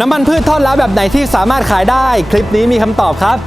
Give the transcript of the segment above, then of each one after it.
น้ำมันพืชทอดแล้วแบบไหนที่สามารถขายได้ คลิปนี้มีคำตอบครับ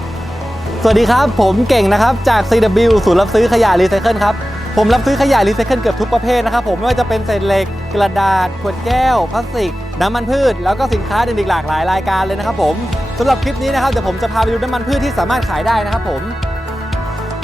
สวัสดีครับ ผมเก่งนะครับ จาก CW ศูนย์รับซื้อขยะรีไซเคิลครับ ผมรับซื้อขยะรีไซเคิลเกือบทุกประเภทนะครับ ผมไม่ว่าจะเป็นเศษเหล็ก กระดาษ ขวดแก้ว พลาสติก น้ำมันพืช แล้วก็สินค้าอื่นอีกหลากหลายรายการเลยนะครับผมสำหรับคลิปนี้นะครับเดี๋ยวผมจะพาไปดูน้ำมันพืชที่สามารถขายได้นะครับผม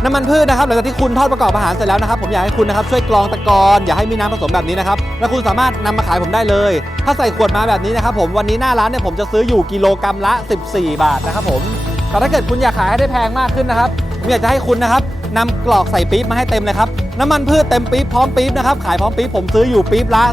น้ำมันพืชนะครับหลังจากที่คุณทอดประกอบอาหารเสร็จแล้วนะครับ ผมอยากให้คุณนะครับช่วยกรองตะกอนอย่าให้มีน้ำผสมแบบนี้นะครับแล้วคุณสามารถนำมาขายผมได้เลย ถ้าใส่ขวดมาแบบนี้นะครับผมวันนี้หน้าร้านเนี่ยผมจะซื้ออยู่กิโลกรัมละ 14 บาทนะครับผมแต่ถ้าเกิดคุณอยากขายให้ได้แพงมากขึ้นนะครับผมอยากจะให้คุณนะครับนำกรอกใส่ปี๊บมาให้เต็มเลยครับ น้ำมันพืชเต็มปี๊บพร้อมปี๊บนะครับขายพร้อมปี๊บผมซื้ออยู่ปี๊บละ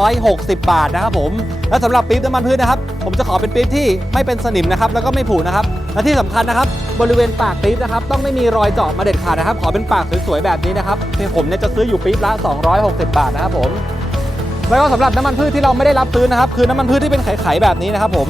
260 บาทนะครับผมและสำหรับปี๊บน้ำมันพืชนะครับ ผมจะขอเป็นปี๊บที่ไม่เป็นสนิมนะครับแล้วก็ไม่ผุนะครับและที่สำคัญนะครับบริเวณปากปี๊บนะครับต้องไม่มีรอยเจาะมาเด็ดขาดนะครับ ขอเป็นปากสวยๆแบบนี้นะครับที่ผมเนี่ยจะซื้ออยู่ปี๊บละ 260 บาทนะครับผมแล้วก็สำหรับน้ำมันพืชที่เราไม่ได้รับซื้อนะครับ คือน้ำมันพืชที่เป็นไข่ๆแบบนี้นะครับ ผม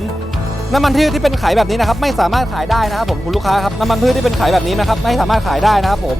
น้ำมันพืชที่เป็นไข่แบบนี้นะครับ ไม่สามารถขายได้นะครับ ผมคุณลูกค้าครับน้ำมันพืชที่เป็นไข่แบบนี้นะครับ ไม่สามารถขายได้นะครับ ผม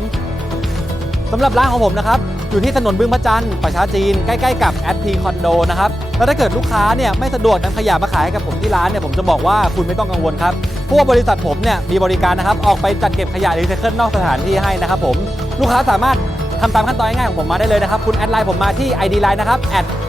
สำหรับร้านของผมนะครับอยู่ที่ถนนบึงพระจันทร์ประชาจีนใกล้ๆกับแอดพีคอนโดนะครับแล้วถ้าเกิดลูกค้าเนี่ยไม่สะดวกนำขยะมาขายให้กับผมที่ร้านเนี่ยผมจะบอกว่าคุณไม่ต้องกังวลครับเพราะว่าบริษัทผมเนี่ยมีบริการนะครับออกไปจัดเก็บขยะรีไซเคิลนอกสถานที่ให้นะครับผมลูกค้าสามารถทำตามขั้นตอนง่ายๆของผมมาได้เลยนะครับ คุณแอดไลน์ผมมาที่ ID Line นะครับ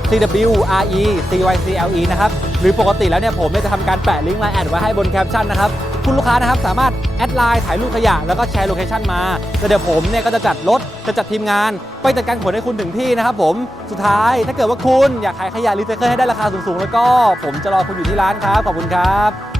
@cwrecycle นะครับ หรือปกติแล้วเนี่ยผมจะทำการแปะลิงก์ไลน์แอดไว้ให้บนแคปชั่นนะครับ คุณลูกค้านะครับสามารถแอดไลน์ถ่ายรูปขยะแล้วก็แชร์โลเคชันมาแล้วเดี๋ยวผมเนี่ยก็จะจัดรถจะจัดทีมงาน ไปจัดการขนให้คุณถึงที่นะครับผมสุดท้ายถ้าเกิดว่าคุณอยากขายขยะรีไซเคิลให้ได้ราคาสูงๆแล้วก็ผมจะรอคุณอยู่ที่ร้านครับขอบคุณครับ